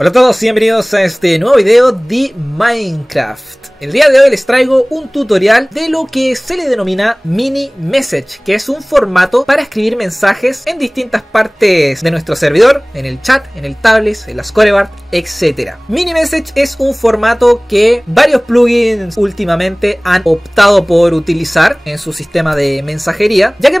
Hola a todos y bienvenidos a este nuevo video de Minecraft. El día de hoy les traigo un tutorial de lo que se le denomina Mini Message, que es un formato para escribir mensajes en distintas partes de nuestro servidor, en el chat, en el tablet, en la scoreboard, etc. Mini Message es un formato que varios plugins últimamente han optado por utilizar en su sistema de mensajería, ya que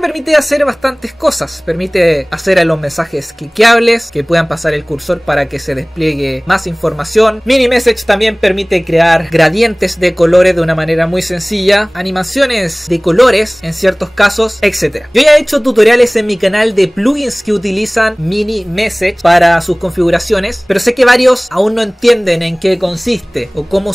permite hacer bastantes cosas. Permite hacer a los mensajes cliqueables, que puedan pasar el cursor para que se despliegue más información. Mini Message también permite crear gradientes de colores de una manera muy sencilla, animaciones de colores en ciertos casos, etc. Yo ya he hecho tutoriales en mi canal de plugins que utilizan Mini Message para sus configuraciones, pero sé que varios aún no entienden en qué consiste o cómo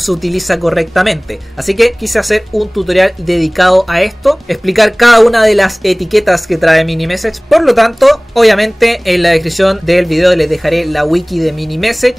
se utiliza correctamente. Así que quise hacer un tutorial dedicado a esto, explicar cada una de las etiquetas que trae Mini Message. Por lo tanto, obviamente en la descripción del video les dejaré la wiki de Mini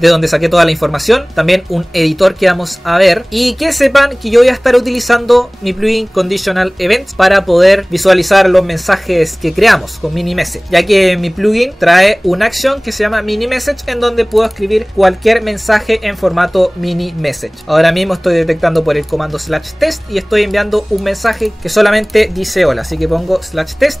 De donde saqué toda la información, también un editor que vamos a ver y que sepan que yo voy a estar utilizando mi plugin Conditional Events para poder visualizar los mensajes que creamos con Mini Message, ya que mi plugin trae una acción que se llama Mini Message en donde puedo escribir cualquier mensaje en formato Mini Message. Ahora mismo estoy detectando por el comando slash test y estoy enviando un mensaje que solamente dice hola, así que pongo slash test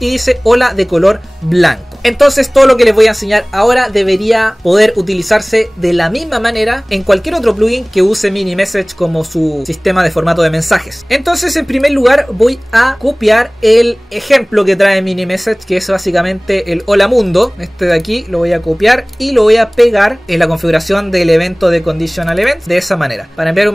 y dice hola de color blanco. Entonces todo lo que les voy a enseñar ahora debería poder utilizarse de la misma manera en cualquier otro plugin que use Mini Message como su sistema de formato de mensajes. Entonces, en primer lugar, voy a copiar el ejemplo que trae Mini Message, que es básicamente el Hola Mundo. Este de aquí lo voy a copiar y lo voy a pegar en la configuración del evento de Conditional Events de esa manera. Para enviar un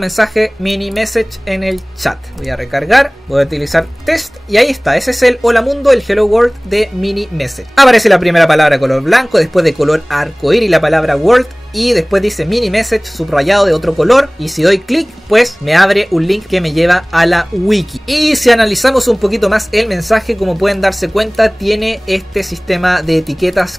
mensaje Mini Message en el chat. Voy a recargar, voy a utilizar test y ahí está. Ese es el Hola Mundo, el Hello World de Mini Message. Aparece la primera palabra color blanco, después de color arcoíris la palabra World y después dice mini message subrayado de otro color y si doy clic pues me abre un link que me lleva a la wiki. Y si analizamos un poquito más el mensaje como pueden darse cuenta tiene este sistema de etiquetas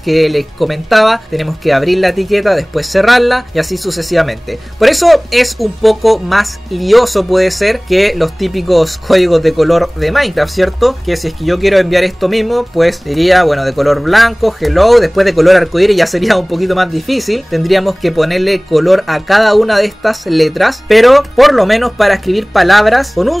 que les comentaba. Tenemos que abrir la etiqueta después cerrarla y así sucesivamente. Por eso es un poco más lioso puede ser que los típicos códigos de color de Minecraft cierto que si es que yo quiero enviar esto mismo pues diría bueno de color blanco hello. Después de color arcoíris ya sería un poquito más difícil. Tendría que ponerle color a cada una de estas letras, pero por lo menos para escribir palabras con un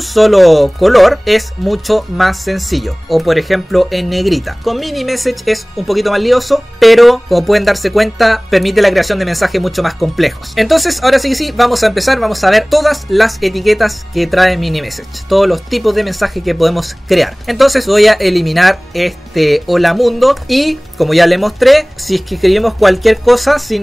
solo color es mucho más sencillo. O por ejemplo en negrita. Con mini message es un poquito más lioso, pero como pueden darse cuenta permite la creación de mensajes mucho más complejos. Entonces ahora sí sí vamos a empezar, vamos a ver todas las etiquetas que trae mini message, todos los tipos de mensajes que podemos crear. Entonces voy a eliminar este hola mundo y como ya le mostré, si es que escribimos cualquier cosa sin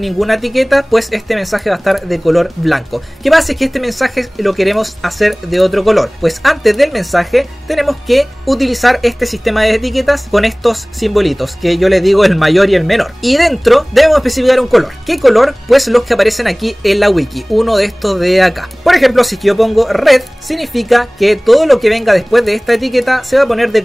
ninguna etiqueta pues este mensaje va a estar de color blanco. ¿Qué pasa? Es que este mensaje lo queremos hacer de otro color. Pues antes del mensaje tenemos que utilizar este sistema de etiquetas con estos simbolitos, que yo les digo el mayor y el menor. Y dentro debemos especificar un color. ¿Qué color? Pues los que aparecen aquí en la wiki, uno de estos de acá. Por ejemplo, si yo pongo red, significa que todo lo que venga después de esta etiqueta se va a poner de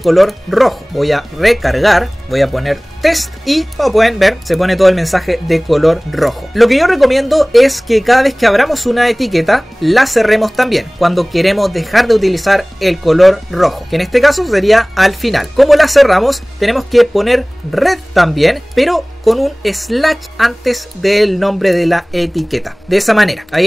color rojo. Voy a recargar, voy a poner test y como pueden ver se pone todo el mensaje de color rojo. Lo que yo recomiendo es que cada vez que abramos una etiqueta la cerremos también cuando queremos dejar de utilizar el color rojo, que en este caso sería al final. Como la cerramos tenemos que poner red también, pero con un slash antes del nombre de la etiqueta. De esa manera, ahí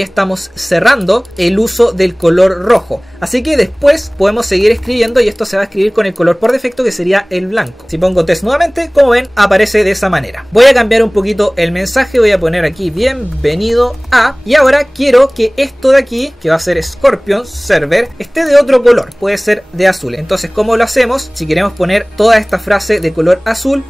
estamos cerrando el uso del color rojo. Así que después podemos seguir escribiendo y esto se va a escribir con el color por defecto que sería el blanco. Si pongo test nuevamente, como ven, aparece de esa manera. Voy a cambiar un poquito el mensaje, voy a poner aquí bienvenido a y ahora quiero que esto de aquí, que va a ser Scorpion Server, esté de otro color, puede ser de azul. Entonces, ¿cómo lo hacemos? Si queremos poner toda esta frase de color azul,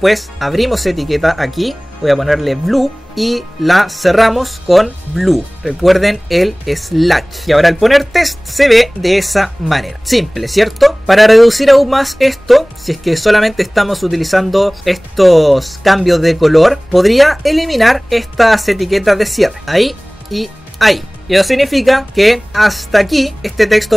pues abrimos etiqueta aquí voy a ponerle blue y la cerramos con blue. Recuerden el slash. Y ahora al poner test se ve de esa manera. Simple, ¿cierto? Para reducir aún más esto, si es que solamente estamos utilizando estos cambios de color, podría eliminar estas etiquetas de cierre. Ahí y ahí. Y eso significa que hasta aquí este texto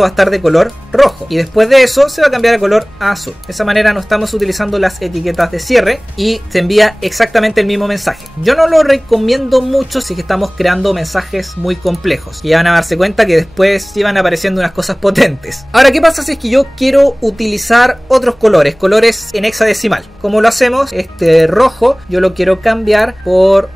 va a estar de color rojo. Y después de eso se va a cambiar a color azul. De esa manera no estamos utilizando las etiquetas de cierre y se envía exactamente el mismo mensaje. Yo no lo recomiendo mucho si estamos creando mensajes muy complejos. Y van a darse cuenta que después van apareciendo unas cosas potentes. Ahora, ¿qué pasa si es que yo quiero utilizar otros colores? Colores en hexadecimal. ¿Cómo lo hacemos? Este rojo yo lo quiero cambiar por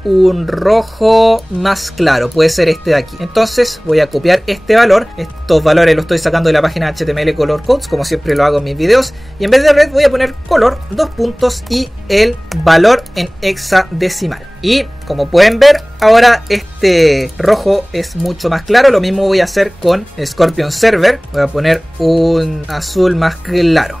un rojo más claro. Puede ser este de aquí. Entonces voy a copiar este valor. Estos valores los estoy sacando de la página HTML Color Codes, como siempre lo hago en mis videos. Y en vez de red voy a poner color, dos puntos y el valor en hexadecimal. Y como pueden ver, ahora este rojo es mucho más claro. Lo mismo voy a hacer con Scorpion Server. Voy a poner un azul más claro.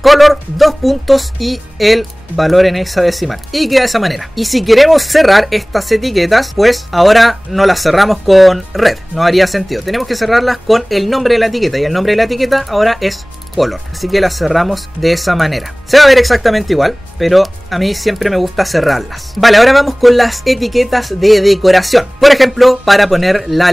Color, dos puntos y el valor en hexadecimal. Y queda de esa manera. Y si queremos cerrar estas etiquetas, pues ahora no las cerramos con red. No haría sentido. Tenemos que cerrarlas con el nombre de la etiqueta. Y el nombre de la etiqueta ahora es color. Así que las cerramos de esa manera. Se va a ver exactamente igual, pero a mí siempre me gusta cerrarlas. Vale, ahora vamos con las etiquetas de decoración. Por ejemplo, para poner la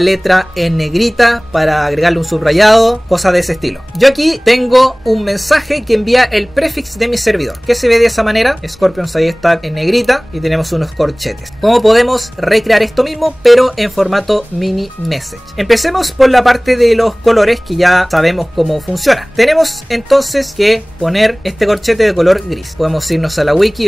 letra en negrita, para agregarle un subrayado, cosas de ese estilo. Yo aquí tengo un mensaje que envía el prefix de mi servidor, que se ve de esa manera. Scorpions ahí está en negrita y tenemos unos corchetes. ¿Cómo podemos recrear esto mismo, pero en formato mini message? Empecemos por la parte de los colores que ya sabemos cómo funciona. Tenemos entonces que poner este corchete de color gris. Podemos irnos a la wiki y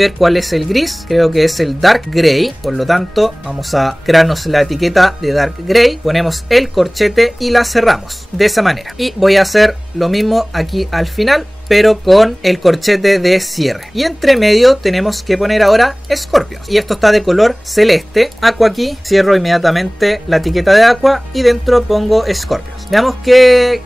ver cuál es el gris. Creo que es el dark gray. Por lo tanto, vamos a crearnos la etiqueta de dark gray. Ponemos el corchete y la cerramos de esa manera. Y voy a hacer lo mismo aquí al final pero con el corchete de cierre. Y entre medio tenemos que poner ahora Scorpions. Y esto está de color celeste. Aqua aquí, cierro inmediatamente la etiqueta de Aqua y dentro pongo Scorpions. Veamos qué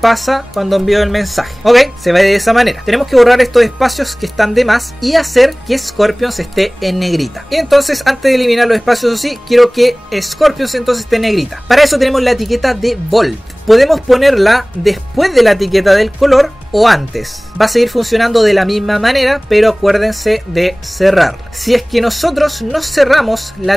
pasa cuando envío el mensaje. Ok, se ve de esa manera. Tenemos que borrar estos espacios que están de más y hacer que Scorpions esté en negrita. Y entonces, antes de eliminar los espacios así, quiero que Scorpions entonces esté en negrita. Para eso tenemos la etiqueta de Volt podemos ponerla después de la etiqueta del color o antes. Va a seguir funcionando de la misma manera, pero acuérdense de cerrarla. Si es que nosotros no cerramos la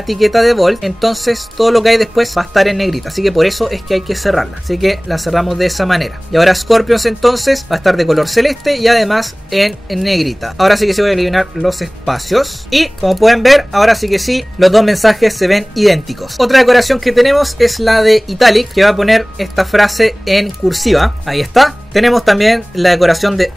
etiqueta de Volt, entonces todo lo que hay después va a estar en negrita. Así que por eso es que hay que cerrarla. Así que la cerramos de esa manera. Y ahora Scorpions entonces va a estar de color celeste y además en, negrita. Ahora sí que se voy a eliminar los espacios. Y como pueden ver, ahora sí que sí, los dos mensajes se ven idénticos. Otra decoración que tenemos es la de Italic, que va a poner esta frase en cursiva. Ahí está. Tenemos también la decoración de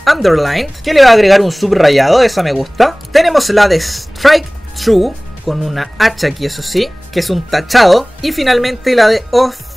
Underline, que le va a agregar un subrayado, esa me gusta. Tenemos la de Strike True, con una H aquí, eso sí, que es un tachado. Y finalmente la de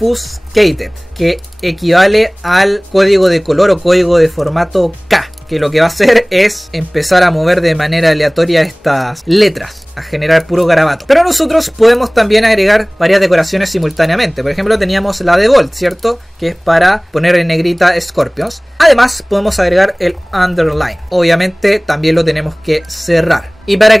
Offuscated, que equivale al código de color o código de formato K, que lo que va a hacer es empezar a mover de manera aleatoria estas letras a generar puro garabato. Pero nosotros podemos también agregar varias decoraciones simultáneamente. Por ejemplo, teníamos la de Volt, ¿cierto? Que es para poner en negrita Scorpions. Además, podemos agregar el underline. Obviamente, también lo tenemos que cerrar. Y para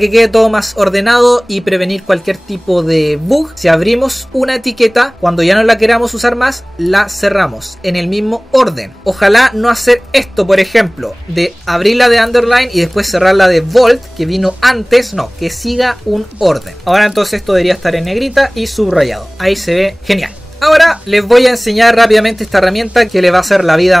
que quede todo más ordenado y prevenir cualquier tipo de bug, si abrimos una etiqueta, cuando ya no la queramos usar más, la cerramos en el mismo orden. Ojalá no hacer esto, por ejemplo, de abrirla de underline y después cerrarla de Volt, que vino antes. No, que siga un orden. Ahora entonces esto debería estar en negrita y subrayado. Ahí se ve genial. Ahora les voy a enseñar rápidamente esta herramienta que le va a hacer la vida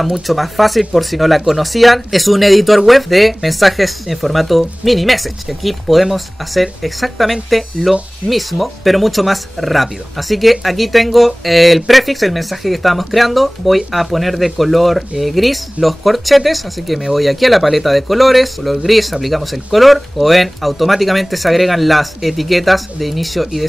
mucho más fácil por si no la conocían. Es un editor web de mensajes en formato mini message. Que aquí podemos hacer exactamente lo mismo, pero mucho más rápido. Así que aquí tengo el prefix, el mensaje que estábamos creando. Voy a poner de color eh, gris los corchetes. Así que me voy aquí a la paleta de colores, color gris, aplicamos el color. Como ven, automáticamente se agregan las etiquetas de inicio y de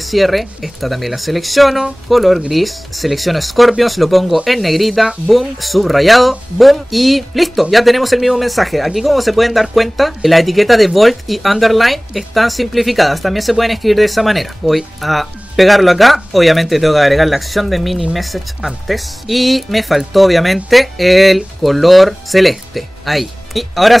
cierre. Esta también la selecciono, color gris selecciono Scorpions, lo pongo en negrita, boom, subrayado, boom y listo, ya tenemos el mismo mensaje. Aquí como se pueden dar cuenta, la etiqueta de Volt y Underline están simplificadas, también se pueden escribir de esa manera. Voy a pegarlo acá. Obviamente tengo que agregar la acción de mini message antes. Y me faltó obviamente el color celeste. Ahí. Y ahora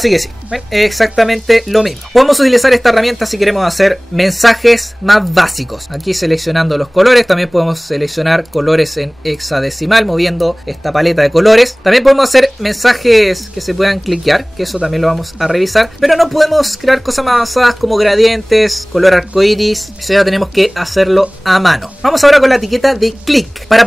sí que sí. exactamente lo mismo. Podemos utilizar esta herramienta si queremos hacer mensajes más básicos. Aquí seleccionando los colores, también podemos seleccionar colores en hexadecimal moviendo esta paleta de colores. También podemos hacer mensajes que se puedan cliquear, que eso también lo vamos a revisar. Pero no podemos crear cosas más avanzadas como gradientes, color arcoiris. Eso ya tenemos que hacerlo a mano. Vamos ahora con la etiqueta de clic para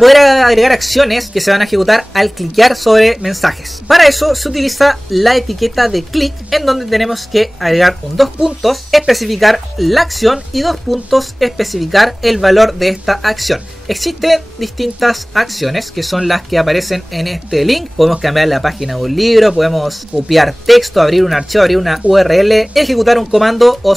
poder agregar acciones que se van a ejecutar al cliquear sobre mensajes. Para eso se utiliza la etiqueta de clic en donde tenemos que agregar un dos puntos, especificar la acción y dos puntos especificar el valor de esta acción. Existen distintas acciones que son las que aparecen en este link. Podemos cambiar la página de un libro, podemos copiar texto, abrir un archivo, abrir una URL, ejecutar un comando o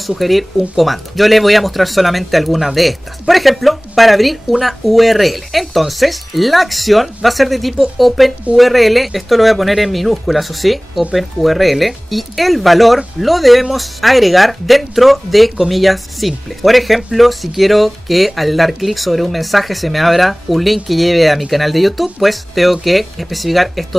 sugerir un comando. Yo les voy a mostrar solamente algunas de estas. Por ejemplo, para abrir una URL. Entonces, la acción va a ser de tipo OpenURL. Esto lo voy a poner en minúsculas, o sí, OpenURL. Y el valor lo debemos agregar dentro de comillas simples. Por ejemplo, si quiero que al dar clic sobre un mensaje se me abra un link que lleve a mi canal de YouTube, pues tengo que especificar esto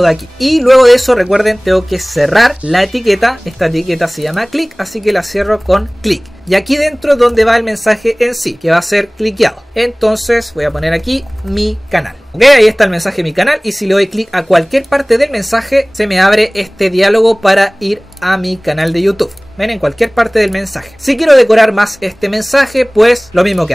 de aquí. Y luego de eso, recuerden, tengo que cerrar la etiqueta. Esta etiqueta se llama click, así que la cierro con click. Y aquí dentro es donde va el mensaje en sí, que va a ser cliqueado. Entonces voy a poner aquí mi canal. Ok, ahí está el mensaje de mi canal. Y si le doy clic a cualquier parte del mensaje, se me abre este diálogo para ir a mi canal de YouTube ven en cualquier parte del mensaje. Si quiero decorar más este mensaje, pues lo mismo que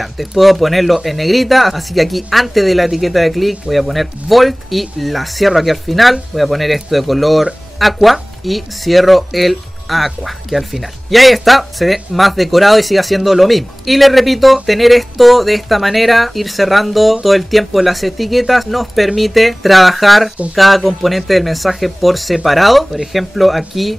antes. Puedo ponerlo en negrita, así que aquí antes de la etiqueta de clic voy a poner Volt y la cierro aquí al final. Voy a poner esto de color aqua y cierro el Aqua, que al final. Y ahí está, se ve más decorado y sigue haciendo lo mismo. Y les repito, tener esto de esta manera, ir cerrando todo el tiempo las etiquetas, nos permite trabajar con cada componente del mensaje por separado. Por ejemplo, aquí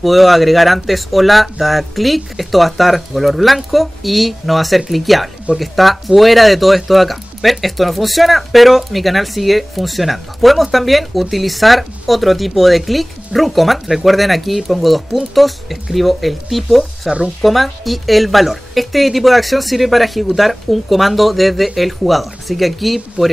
puedo agregar antes hola, da clic, esto va a estar color blanco y no va a ser cliqueable porque está fuera de todo esto de acá. Ven, esto no funciona, pero mi canal sigue funcionando. Podemos también utilizar otro tipo de clic, run command. Recuerden aquí pongo dos puntos, escribo el tipo, o sea, run command y el valor. Este tipo de acción sirve para ejecutar un comando desde el jugador. Así que aquí, por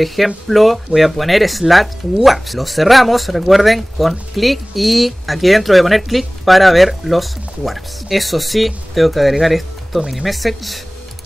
ejemplo, voy a poner slash warps. Lo cerramos, recuerden, con clic y aquí dentro voy a poner clic para ver los warps. Eso sí, tengo que agregar esto, mini message.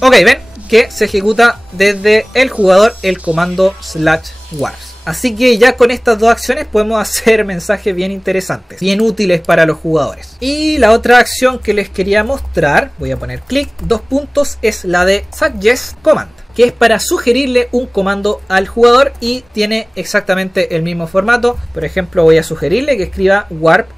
Ok, ven, que se ejecuta desde el jugador el comando slash wars. Así que ya con estas dos acciones podemos hacer mensajes bien interesantes, bien útiles para los jugadores. Y la otra acción que les quería mostrar, voy a poner clic, dos puntos, es la de suggest command que es para sugerirle un comando al jugador y tiene exactamente el mismo formato. Por ejemplo, voy a sugerirle que escriba warp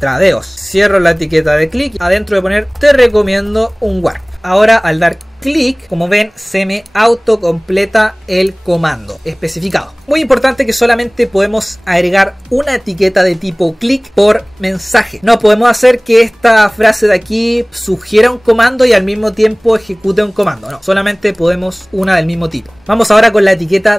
tradeos. Cierro la etiqueta de clic, adentro de poner te recomiendo un warp. Ahora al dar clic, como ven, se me autocompleta el comando especificado. Muy importante que solamente podemos agregar una etiqueta de tipo clic por mensaje. No podemos hacer que esta frase de aquí sugiera un comando y al mismo tiempo ejecute un comando. No, solamente podemos una del mismo tipo. Vamos ahora con la etiqueta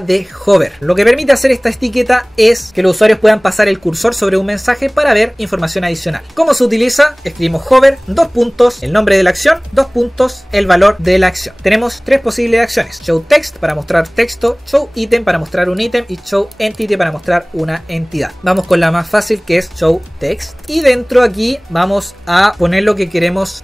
de hover. Lo que permite hacer esta etiqueta es que los usuarios puedan pasar el cursor sobre un mensaje para ver información adicional. ¿Cómo se utiliza? Escribimos hover, dos puntos, el nombre de la acción, dos puntos, el valor de la acción tenemos tres posibles acciones. Show text para mostrar texto, show item para mostrar un ítem y show entity para mostrar una entidad. Vamos con la más fácil que es show text y dentro aquí vamos a poner lo que queremos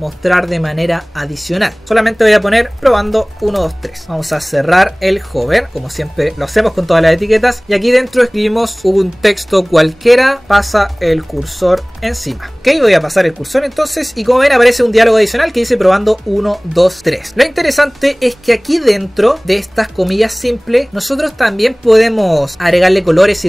mostrar de manera adicional. Solamente voy a poner probando 1, 2, 3. Vamos a cerrar el hover como siempre lo hacemos con todas las etiquetas y aquí dentro escribimos un texto cualquiera, pasa el cursor encima. Ok, voy a pasar el cursor entonces y como ven aparece un diálogo adicional que dice probando 1, 2, 3. Lo interesante es que aquí dentro de estas comillas simples nosotros también podemos agregarle colores y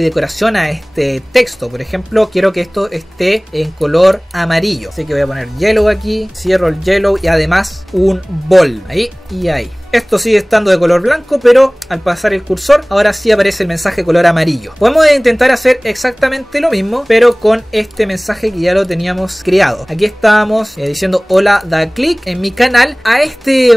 decoración a este texto. Por ejemplo, quiero que esto esté en color amarillo. Así que voy a poner yellow aquí, cierro el yellow y además un bold ahí y ahí. Esto sigue estando de color blanco, pero al pasar el cursor, ahora sí aparece el mensaje color amarillo. Podemos intentar hacer exactamente lo mismo, pero con este mensaje que ya lo teníamos creado. Aquí estábamos eh, diciendo hola, da clic en mi canal. A este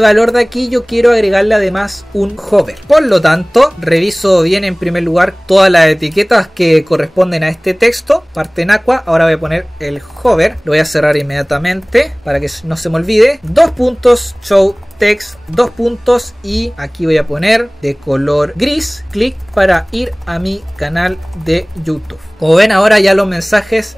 valor de aquí yo quiero agregarle además un hover. Por lo tanto, reviso bien en primer lugar todas las etiquetas que corresponden a este texto. Parte en aqua. Ahora voy a poner el hover. Lo voy a cerrar inmediatamente para que no se me olvide. Dos puntos show text, dos puntos y aquí voy a poner de color gris, clic para ir a mi canal de YouTube. Como ven ahora ya los mensajes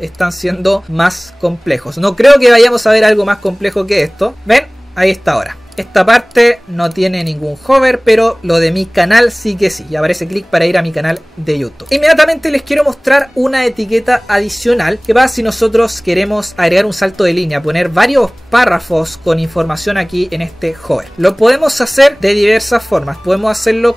están siendo más complejos. No creo que vayamos a ver algo más complejo que esto. ¿Ven? Ahí está ahora. Esta parte no tiene ningún hover, pero lo de mi canal sí que sí. Y aparece clic para ir a mi canal de YouTube. Inmediatamente les quiero mostrar una etiqueta adicional que va si nosotros queremos agregar un salto de línea, poner varios párrafos con información aquí en este hover. Lo podemos hacer de diversas formas. Podemos hacerlo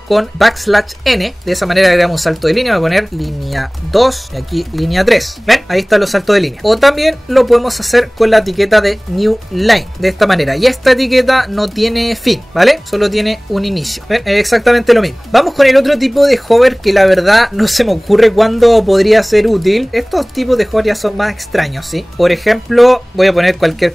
con backslash n. De esa manera agregamos un salto de línea. Voy a poner línea 2 y aquí línea 3. ¿Ven? Ahí está los saltos de línea. O también lo podemos hacer con la etiqueta de new line. De esta manera. Y esta etiqueta no tiene fin, ¿vale? Solo tiene un inicio. Es exactamente lo mismo. Vamos con el otro tipo de hover que la verdad no se me ocurre cuándo podría ser útil. Estos tipos de hover ya son más extraños, ¿sí? Por ejemplo, voy a poner cualquier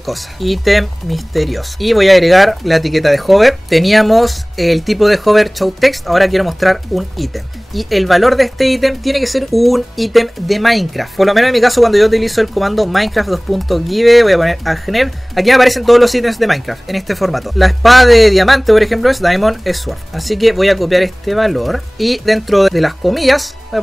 cosa. Ítem misterioso. Y voy a agregar la etiqueta de hover. Teníamos el tipo de hover show text. Ahora quiero mostrar un ítem y el valor de este ítem tiene que ser un ítem de Minecraft. Por lo menos en mi caso cuando yo utilizo el comando Minecraft 2.give voy a poner a generar. Aquí aparecen todos los ítems de Minecraft en este formato. La espada de diamante por ejemplo es Diamond Sword. Así que voy a copiar este valor y dentro de las comillas voy a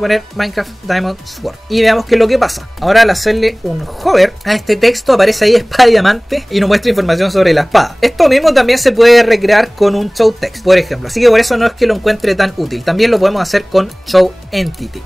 poner Minecraft Diamond Sword. Y veamos qué es lo que pasa. Ahora al hacerle un hover a este texto aparece ahí espada diamante y nos muestra información sobre la espada. Esto mismo también se puede recrear con un show text, por ejemplo. Así que por eso no es que lo encuentre tan útil. También lo podemos hacer con show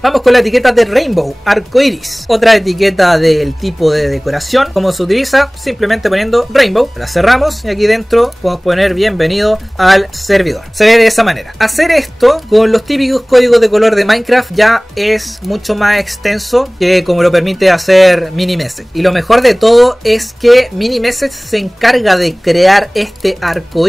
Vamos con la etiqueta de rainbow, arcoiris. Otra etiqueta del tipo de decoración. ¿Cómo se utiliza? Simplemente poniendo rainbow. La cerramos y aquí dentro podemos poner bienvenido al servidor. Se ve de esa manera. Hacer esto con los típicos códigos de color de Minecraft ya es mucho más extenso que como lo permite hacer Minimessage. Y lo mejor de todo es que Minimessage se encarga de crear este arco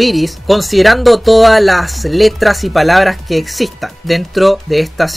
iris considerando todas las letras y palabras que existan dentro de estas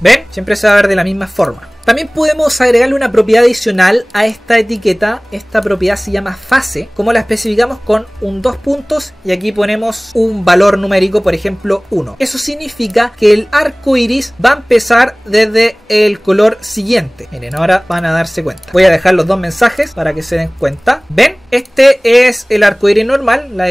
¿Ven? Siempre se va a ver de la misma forma. También podemos agregarle una propiedad adicional a esta etiqueta. Esta propiedad se llama fase. Como la especificamos con un dos puntos y aquí ponemos un valor numérico, por ejemplo 1. Eso significa que el arco iris va a empezar desde el color siguiente. Miren, ahora van a darse cuenta. Voy a dejar los dos mensajes para que se den cuenta. ¿Ven? Este es el arco iris normal, la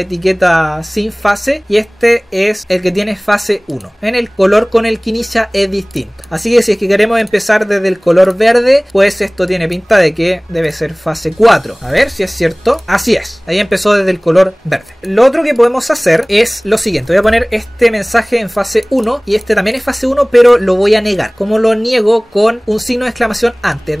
etiqueta sin fase. Y este es el que tiene fase 1. En el color con el que inicia es distinto. Así que si es que queremos empezar desde el color verde, pues esto tiene pinta de que debe ser fase 4. A ver si es cierto. Así es. Ahí empezó desde el color verde. Lo otro que podemos hacer es lo siguiente. Voy a poner este mensaje en fase 1 y este también es fase 1, pero lo voy a negar. Como lo niego con un signo de exclamación antes,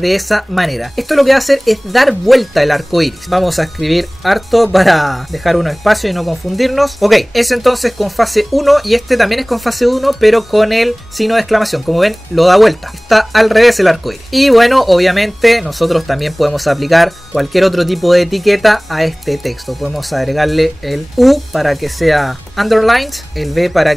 de esa manera. Esto lo que va a hacer es dar vuelta el arco iris. Vamos a escribir harto para dejar uno espacio y no confundirnos. Ok, es entonces con fase 1 y este también es con fase 1, pero con el signo de exclamación. Como ven, lo da vuelta. Está al revés el arco y bueno, obviamente nosotros también podemos aplicar cualquier otro tipo de etiqueta a este texto. Podemos agregarle el U para que sea underlined, el B para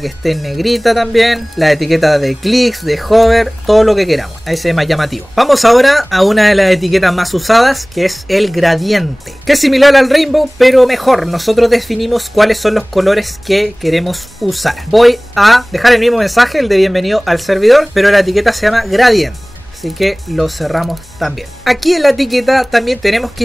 que esté en negrita también, la etiqueta de clics, de hover, todo lo que queramos. Ahí se más llamativo. Vamos ahora a una de las etiquetas más usadas que es el gradiente, que es similar al rainbow pero mejor. Nosotros definimos cuáles son los colores que queremos usar. Voy a dejar el mismo mensaje, el de bienvenido al servidor, pero la etiqueta se llama gradiente así que lo cerramos también. Aquí en la etiqueta también tenemos que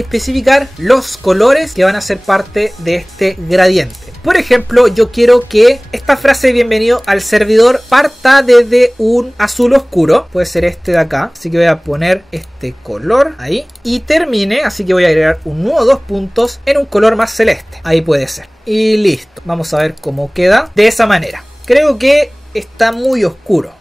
especificar los colores que van a ser parte de este gradiente. Por ejemplo, yo quiero que esta frase bienvenido al servidor parta desde un azul oscuro, puede ser este de acá, así que voy a poner este color ahí y termine, así que voy a agregar un nuevo dos puntos en un color más celeste, ahí puede ser. Y listo, vamos a ver cómo queda de esa manera. Creo que está muy oscuro,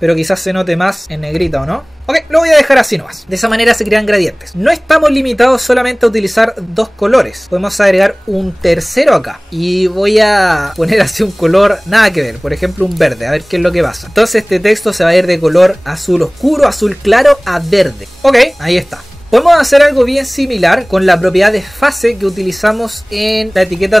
pero quizás se note más en negrita o no. Ok, lo voy a dejar así nomás. De esa manera se crean gradientes. No estamos limitados solamente a utilizar dos colores. Podemos agregar un tercero acá. Y voy a poner así un color nada que ver. Por ejemplo, un verde. A ver qué es lo que pasa. Entonces este texto se va a ir de color azul oscuro, azul claro a verde. Ok, ahí está. Podemos hacer algo bien similar con la propiedad de fase que utilizamos en la etiqueta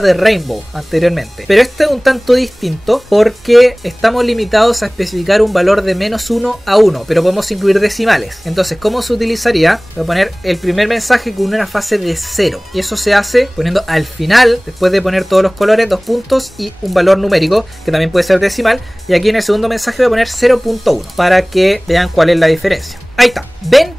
de Rainbow anteriormente. Pero este es un tanto distinto porque estamos limitados a especificar un valor de menos 1 a 1, pero podemos incluir decimales. Entonces, ¿cómo se utilizaría? Voy a poner el primer mensaje con una fase de 0. Y eso se hace poniendo al final, después de poner todos los colores, dos puntos y un valor numérico, que también puede ser decimal. Y aquí en el segundo mensaje voy a poner 0.1 para que vean cuál es la diferencia. Ahí está. ¿Ven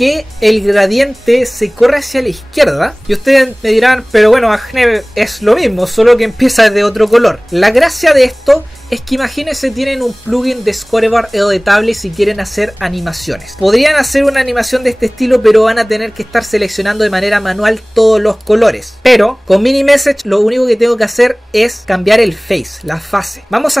que el gradiente se corre hacia la izquierda. Y ustedes me dirán, pero bueno, Agne es lo mismo, solo que empieza de otro color. La gracia de esto es que imagínense tienen un plugin de Scorebar editable si quieren hacer animaciones. Podrían hacer una animación de este estilo, pero van a tener que estar seleccionando de manera manual todos los colores. Pero con Mini Message lo único que tengo que hacer es cambiar el face, la fase. Vamos a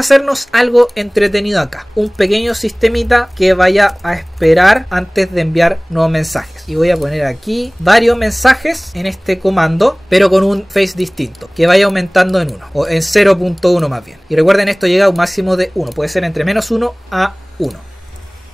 hacernos algo entretenido acá. Un pequeño sistemita que vaya a esperar antes de enviar nuevos mensajes. Y voy a poner aquí varios mensajes en este comando, pero con un face distinto, que vaya aumentando en 1, o en 0.1 más bien. Y recuerden, esto llega un máximo de 1. Puede ser entre menos 1 a 1.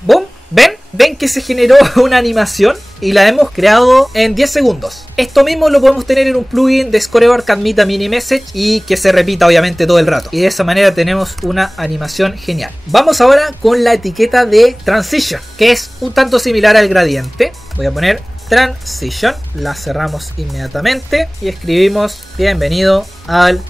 ¡Boom! ¿Ven? ¿Ven que se generó una animación? Y la hemos creado en 10 segundos. Esto mismo lo podemos tener en un plugin de Scorebar que admita mini message y que se repita obviamente todo el rato. Y de esa manera tenemos una animación genial. Vamos ahora con la etiqueta de transition, que es un tanto similar al gradiente. Voy a poner transition, la cerramos inmediatamente y escribimos bienvenido al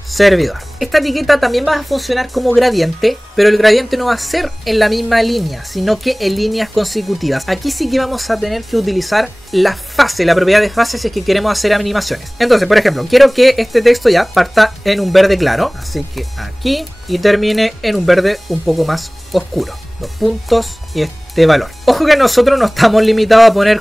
servidor. Esta etiqueta también va a funcionar como gradiente, pero el gradiente no va a ser en la misma línea, sino que en líneas consecutivas. Aquí sí que vamos a tener que utilizar la fase, la propiedad de fase si es que queremos hacer animaciones. Entonces, por ejemplo, quiero que este texto ya parta en un verde claro, así que aquí y termine en un verde un poco más oscuro. Dos puntos y este valor. Ojo que nosotros no estamos limitados a poner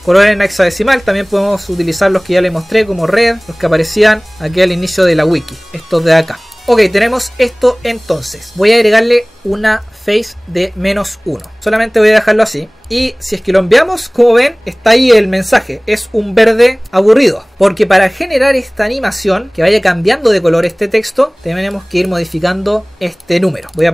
colores en hexadecimal, también podemos utilizar los que ya les mostré como red, los que aparecían aquí al inicio de la wiki, estos de acá. Ok, tenemos esto entonces. Voy a agregarle una face de menos 1. Solamente voy a dejarlo así. Y si es que lo enviamos, como ven, está ahí el mensaje. Es un verde aburrido. Porque para generar esta animación, que vaya cambiando de color este texto, tenemos que ir modificando este número. Voy a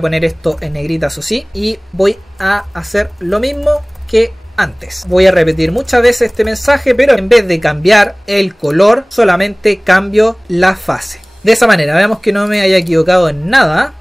poner esto en negritas o sí. Y voy a hacer lo mismo que antes. Voy a repetir muchas veces este mensaje, pero en vez de cambiar el color, solamente cambio la fase. De esa manera, veamos que no me haya equivocado en nada.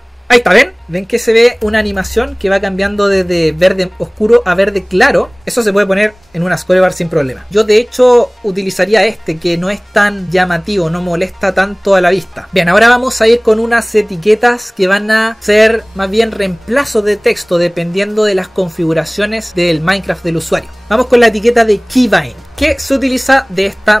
Ahí está, ¿ven? Ven que se ve una animación que va cambiando desde verde oscuro a verde claro. Eso se puede poner en una bar sin problema. Yo de hecho utilizaría este que no es tan llamativo, no molesta tanto a la vista. Bien, ahora vamos a ir con unas etiquetas que van a ser más bien reemplazo de texto dependiendo de las configuraciones del Minecraft del usuario. Vamos con la etiqueta de Keybind que se utiliza de esta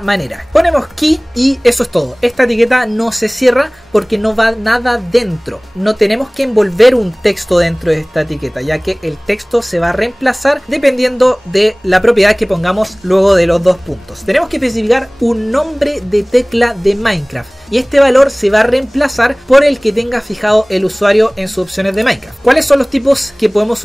manera. Ponemos key y eso es todo. Esta etiqueta no se cierra porque no va nada dentro. No tenemos que envolver un texto dentro de esta etiqueta, ya que el texto se va a reemplazar dependiendo de la propiedad que pongamos luego de los dos puntos. Tenemos que especificar un nombre de tecla de Minecraft y este valor se va a reemplazar por el que tenga fijado el usuario en sus opciones de Minecraft. ¿Cuáles son los tipos que podemos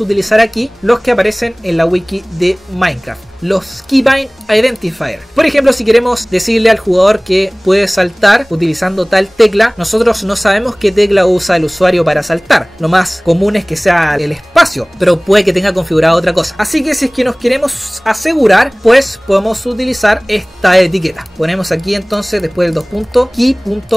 utilizar aquí? Los que aparecen en la wiki de Minecraft los Keybind Identifier. Por ejemplo, si queremos decirle al jugador que puede saltar utilizando tal tecla, nosotros no sabemos qué tecla usa el usuario para saltar. Lo más común es que sea el espacio, pero puede que tenga configurado otra cosa. Así que si es que nos queremos asegurar, pues podemos utilizar esta etiqueta. Ponemos aquí entonces después del dos puntos key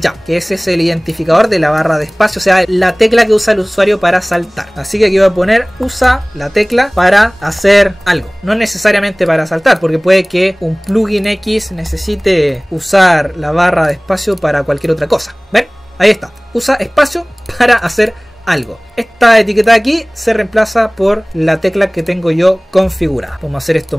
ya, que ese es el identificador de la barra de espacio, o sea, la tecla que usa el usuario para saltar. Así que aquí voy a poner usa la tecla para hacer algo, no necesariamente para saltar, porque puede que un plugin X necesite usar la barra de espacio para cualquier otra cosa. ¿Ven? Ahí está. Usa espacio para hacer algo. Esta etiqueta aquí se reemplaza por la tecla que tengo yo configurada. A hacer esto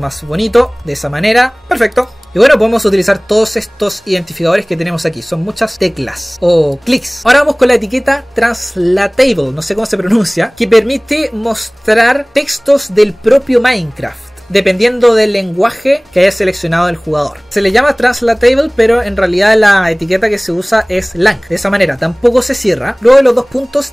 más bonito de esa manera. Perfecto. Y bueno, podemos utilizar todos estos identificadores que tenemos aquí. Son muchas teclas o clics. Ahora vamos con la etiqueta Translatable, no sé cómo se pronuncia, que permite mostrar textos del propio Minecraft dependiendo del lenguaje que haya seleccionado el jugador. Se le llama translatable, pero en realidad la etiqueta que se usa es lang. De esa manera tampoco se cierra. Luego de los dos puntos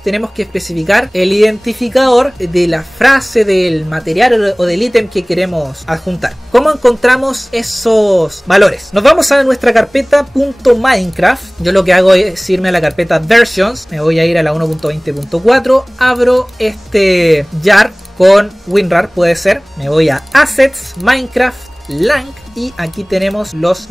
tenemos que especificar el identificador de la frase, del material o del ítem que queremos adjuntar. ¿Cómo encontramos esos valores? Nos vamos a nuestra carpeta .minecraft. Yo lo que hago es irme a la carpeta versions. Me voy a ir a la 1.20.4. Abro este jar con WinRAR puede ser. Me voy a Assets, Minecraft, Lang y aquí tenemos los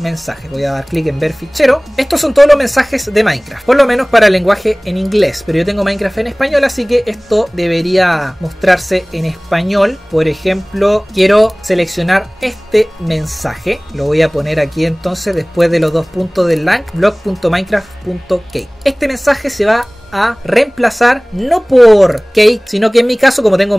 mensajes. Voy a dar clic en ver fichero. Estos son todos los mensajes de Minecraft, por lo menos para el lenguaje en inglés, pero yo tengo Minecraft en español, así que esto debería mostrarse en español. Por ejemplo, quiero seleccionar este mensaje. Lo voy a poner aquí entonces después de los dos puntos del lang blog.minecraft.cake. Este mensaje se va a reemplazar no por cake, sino que en mi caso, como tengo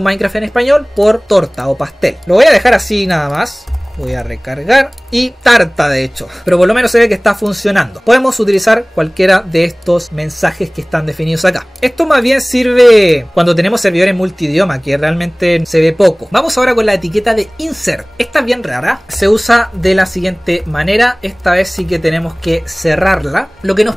Minecraft en español, por torta o pastel. Lo voy a dejar así nada más. Voy a recargar y tarta de hecho. Pero por lo menos se ve que está funcionando. Podemos utilizar cualquiera de estos mensajes que están definidos acá. Esto más bien sirve cuando tenemos servidores multidioma que realmente se ve poco. Vamos ahora con la etiqueta de insert. Esta es bien rara. Se usa de la siguiente manera. Esta vez sí que tenemos que cerrarla. Lo que nos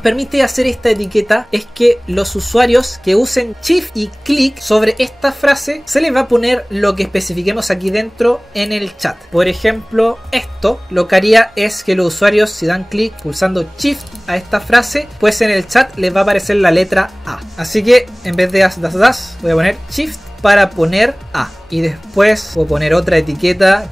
permite hacer esta etiqueta es que los usuarios que usen shift y clic sobre esta frase se les va a poner lo que especifiquemos aquí dentro en el chat. Por ejemplo, esto lo que haría es que los usuarios si dan clic pulsando shift a esta frase, pues en el chat les va a aparecer la letra A. Así que en vez de as das das, voy a poner shift para poner A. Y después a poner otra etiqueta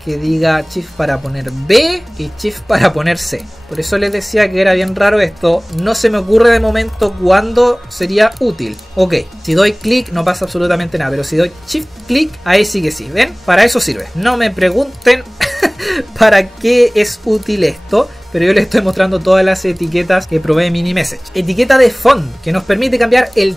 que diga shift para poner B y shift para poner C. Por eso les decía que era bien raro esto. No se me ocurre de momento cuándo sería útil. Ok, si doy clic no pasa absolutamente nada. Pero si doy shift clic, ahí sí que sí. ¿Ven? Para eso sirve. No me pregunten para qué es útil esto pero yo les estoy mostrando todas las etiquetas que provee Message. Etiqueta de font, que nos permite cambiar el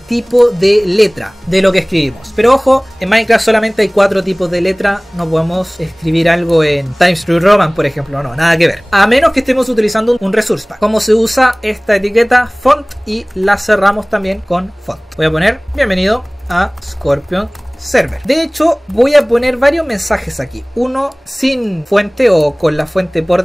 tipo de letra de lo que escribimos. Pero ojo, en Minecraft solamente hay cuatro tipos de letra, no podemos escribir algo en Times New Roman, por ejemplo, no, nada que ver. A menos que estemos utilizando un resource pack. Como se usa esta etiqueta font y la cerramos también con font. Voy a poner bienvenido a Scorpion server. De hecho, voy a poner varios mensajes aquí. Uno sin fuente o con la fuente por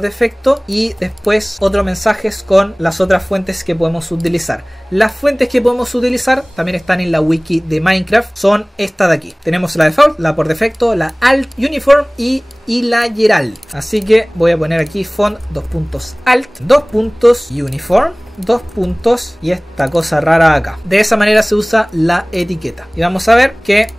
defecto y después otros mensajes con las otras fuentes que podemos utilizar. Las fuentes que podemos utilizar también están en la wiki de Minecraft. Son esta de aquí. Tenemos la default, la por defecto, la alt uniform y la Gerald. Así que voy a poner aquí font, dos puntos alt, dos puntos uniform, dos puntos y esta cosa rara acá. De esa manera se usa la etiqueta. Y vamos a ver que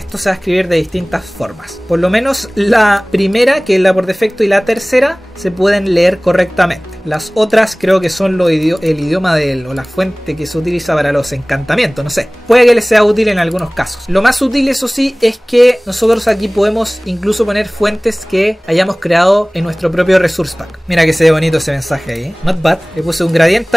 esto se va a escribir de distintas formas. Por lo menos la primera, que es la por defecto, y la tercera se pueden leer correctamente. Las otras creo que son lo el idioma de o la fuente que se utiliza para los encantamientos, no sé. Puede que les sea útil en algunos casos. Lo más útil, eso sí, es que nosotros aquí podemos incluso poner fuentes que hayamos creado en nuestro propio resource pack. Mira que se ve bonito ese mensaje ahí. Bad. Le puse un gradiente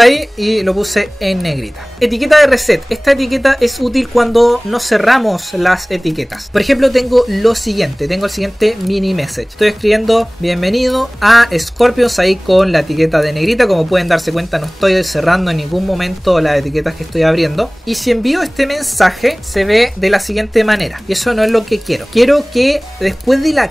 ahí y lo puse en negrita. Etiqueta de reset. Esta etiqueta es útil cuando no cerramos las etiquetas. Por ejemplo, tengo lo siguiente. Tengo el siguiente mini message. Estoy escribiendo bienvenido a Scorpions ahí con la etiqueta de negrita. Como pueden darse cuenta, no estoy cerrando en ningún momento las etiquetas que estoy abriendo. Y si envío este mensaje, se ve de la siguiente manera. Y eso no es lo que quiero. Quiero que después de la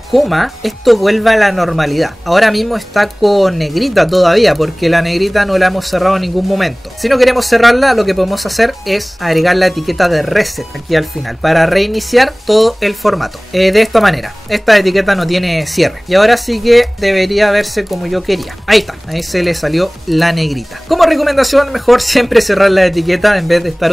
coma, esto vuelva a la normalidad. Ahora mismo está con negrita todavía, porque la negrita no la hemos cerrado en ningún momento. Si no queremos cerrarla, lo que podemos hacer es agregar la etiqueta de reset aquí al final, para reiniciar todo el formato. Eh, de esta manera. Esta etiqueta no tiene cierre. Y ahora sí que debería como yo quería. Ahí está. Ahí se le salió la negrita. Como recomendación, mejor siempre cerrar la etiqueta en vez de estar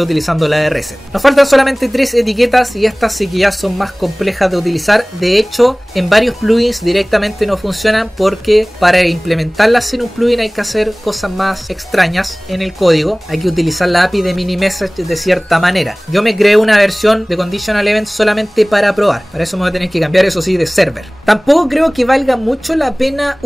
utilizando la de reset. Nos faltan solamente tres etiquetas y estas sí que ya son más complejas de utilizar. De hecho, en varios plugins directamente no funcionan porque para implementarlas en un plugin hay que hacer cosas más extrañas en el código. Hay que utilizar la API de mini-message de cierta manera. Yo me creé una versión de Conditional Event solamente para probar. Para eso me voy a tener que cambiar eso sí de server. Tampoco creo que valga mucho la pena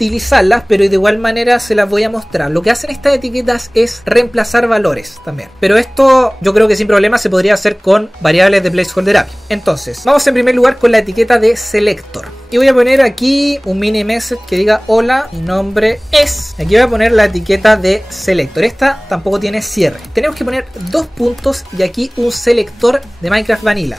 utilizarlas, pero de igual manera se las voy a mostrar. Lo que hacen estas etiquetas es reemplazar valores también. Pero esto yo creo que sin problema se podría hacer con variables de placeholder API. Entonces, vamos en primer lugar con la etiqueta de selector. Y voy a poner aquí un mini message que diga hola, mi nombre es. Aquí voy a poner la etiqueta de selector. Esta tampoco tiene cierre. Tenemos que poner dos puntos y aquí un selector de Minecraft Vanilla.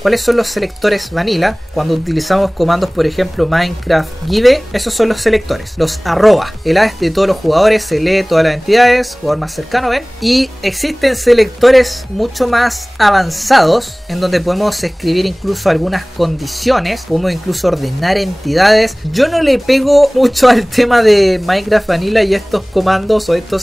¿Cuáles son los selectores Vanilla? Cuando utilizamos comandos, por ejemplo, Minecraft Give, esos son los selectores. Los arroba. El A es de todos los jugadores, se lee todas las entidades, jugador más cercano, ¿ven? Y existen selectores mucho más avanzados en donde podemos escribir incluso algunas condiciones, podemos incluso ordenar entidades. Yo no le pego mucho al tema de Minecraft Vanilla y estos comandos o estos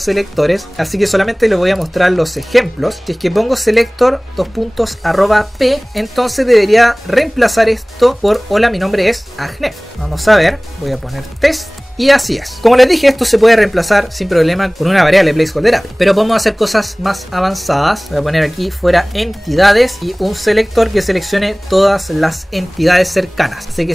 selectores, así que solamente les voy a mostrar los ejemplos. Si es que pongo selector dos puntos arroba p, entonces debería reemplazar esto por hola, mi nombre es Agnef. Vamos a ver, voy a poner test y así es. Como les dije, esto se puede reemplazar sin problema con una variable placeholder app. Pero podemos hacer cosas más avanzadas. Voy a poner aquí fuera entidades y un selector que seleccione todas las entidades cercanas. Así que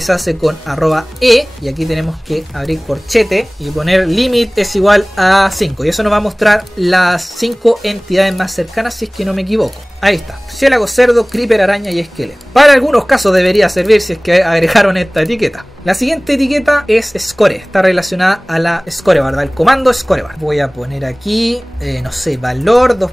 se hace con arroba e y aquí tenemos que abrir corchete y poner limit es igual a 5. Y eso nos va a mostrar las 5 entidades más cercanas si es que no me equivoco. Ahí está. Ciélago, cerdo, creeper, araña y esqueleto. Para algunos casos debería servir si es que agregaron esta etiqueta. La siguiente etiqueta es score, está relacionada a la score bar, al comando score bar. Voy a poner aquí, eh, no sé, valor, dos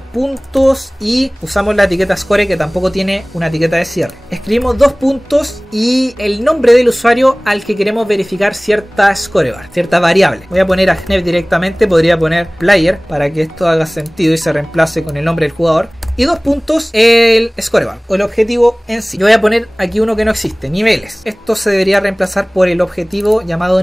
puntos y usamos la etiqueta score que tampoco tiene una etiqueta de cierre. Escribimos dos puntos y el nombre del usuario al que queremos verificar cierta score bar, cierta variable. Voy a poner a Gnef directamente, podría poner player para que esto haga sentido y se reemplace con el nombre del jugador y dos puntos el scorebar o el objetivo en sí. Yo voy a poner aquí uno que no existe, niveles. Esto se debería reemplazar por el objetivo llamado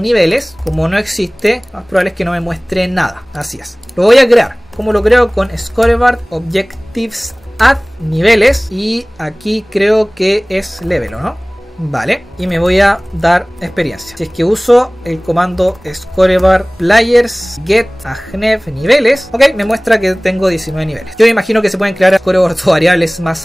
niveles. Como no existe, más probable es que no me muestre nada. Así es. Lo voy a crear. Como lo creo con scorebar objectives add niveles y aquí creo que es level, ¿o no? Vale, y me voy a dar experiencia. Si es que uso el comando scorebar players get agnef niveles, ok, me muestra que tengo 19 niveles. Yo imagino que se pueden crear scorebars o variables más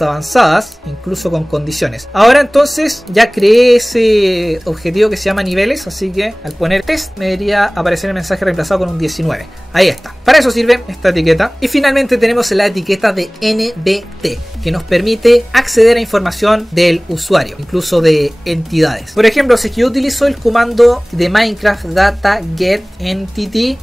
avanzadas, incluso con condiciones. Ahora entonces ya creé ese objetivo que se llama niveles, así que al poner test me debería aparecer el mensaje reemplazado con un 19. Ahí está. Para eso sirve esta etiqueta. Y finalmente tenemos la etiqueta de NBT, que nos permite acceder a información del usuario, incluso de entidades. Por ejemplo, si yo utilizo el comando de Minecraft data get entity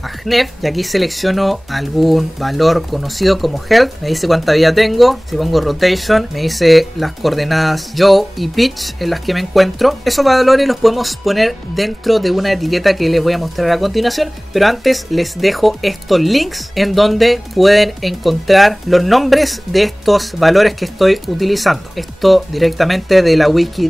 agnef y aquí selecciono algún valor conocido como health, me dice cuánta vida tengo. Si pongo rotation, me dice las coordenadas Joe y pitch en las que me encuentro. Esos valores los podemos poner dentro de una etiqueta que les voy a mostrar a continuación, pero antes les dejo estos links en donde pueden encontrar los nombres de estos valores que estoy utilizando. Esto directamente de la wiki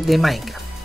de Minecraft.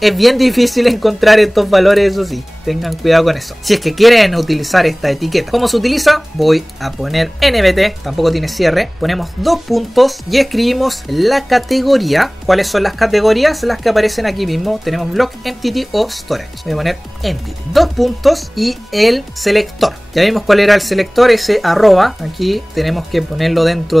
Es bien difícil encontrar estos valores, eso sí tengan cuidado con eso. Si es que quieren utilizar esta etiqueta. ¿Cómo se utiliza? Voy a poner NBT, tampoco tiene cierre. Ponemos dos puntos y escribimos la categoría. ¿Cuáles son las categorías? Las que aparecen aquí mismo. Tenemos Block Entity o Storage. Voy a poner Entity. Dos puntos y el selector. Ya vimos cuál era el selector, ese arroba. Aquí tenemos que ponerlo dentro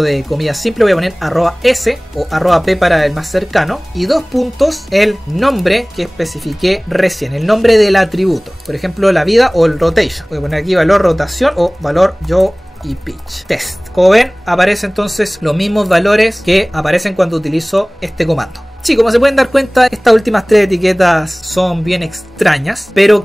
de comillas simple. Voy a poner arroba S o arroba P para el más cercano. Y dos puntos, el nombre que especifiqué recién, el nombre del atributo. Por ejemplo, la vida o el rotation. Voy a poner aquí valor rotación o valor yo y pitch test. Como ven, aparecen entonces los mismos valores que aparecen cuando utilizo este comando. Sí, como se pueden dar cuenta, estas últimas tres etiquetas son bien extrañas, pero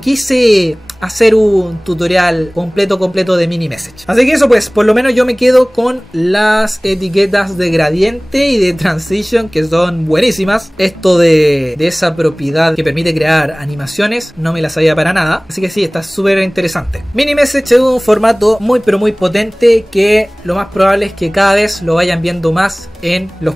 quise hacer un tutorial completo completo de mini message. Así que eso pues, por lo menos yo me quedo con las etiquetas de gradiente y de transition que son buenísimas. Esto de, de esa propiedad que permite crear animaciones no me la sabía para nada. Así que sí, está súper interesante. Mini message es un formato muy pero muy potente que lo más probable es que cada vez lo vayan viendo más en los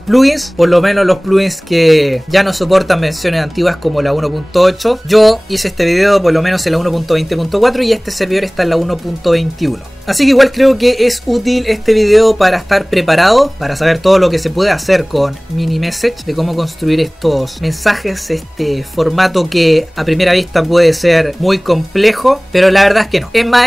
plugins. Por lo menos los plugins que ya no soportan versiones antiguas como la 1.8. Yo hice este video por lo menos en la 1.20 y este servidor está en la 1.21. Así que igual creo que es útil este video para estar preparado, para saber todo lo que se puede hacer con Mini Message, de cómo construir estos mensajes, este formato que a primera vista puede ser muy complejo, pero la verdad es que no. Es más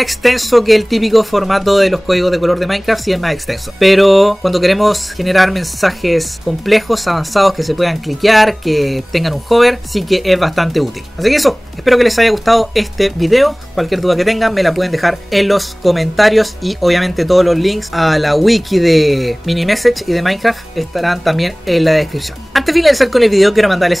extenso que el típico formato de los códigos de color de Minecraft, sí es más extenso. Pero cuando queremos generar mensajes complejos, avanzados, que se puedan cliquear, que tengan un hover, sí que es bastante útil. Así que eso, espero que les haya gustado este video. Cualquier duda que tengan me la pueden dejar en los comentarios y obviamente todos los links a la wiki de Mini Message y de Minecraft estarán también en la descripción. Antes de finalizar con el video quiero mandarles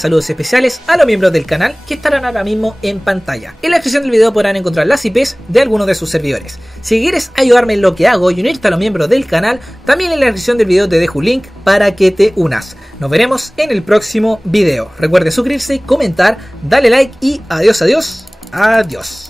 saludos especiales a los miembros del canal que estarán ahora mismo en pantalla. En la descripción del video podrán encontrar las IPs de algunos de sus servidores. Si quieres ayudarme en lo que hago y unirte a los miembros del canal, también en la descripción del video te dejo un link para que te unas. Nos veremos en el próximo video. Recuerde suscribirse, comentar, darle like y adiós, adiós, adiós.